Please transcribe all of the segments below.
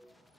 Thank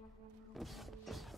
Oops.